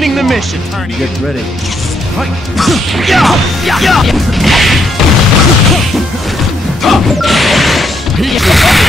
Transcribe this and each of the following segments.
finish, attorney. Get ready. You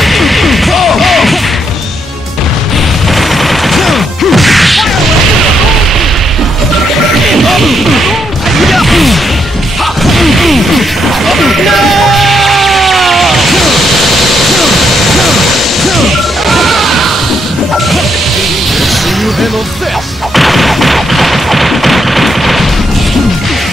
handle this!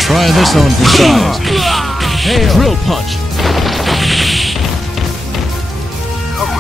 Try this on for size. Drill punch!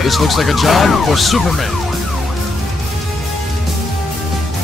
This looks like a job for Superman.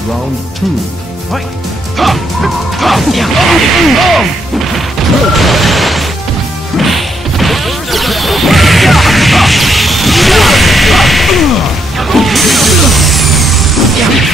Round two. Fight!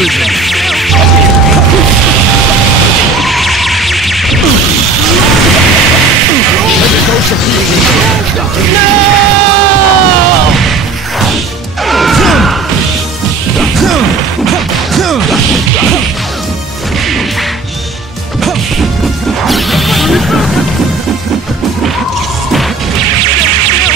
No!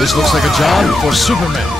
This looks like a job for Superman.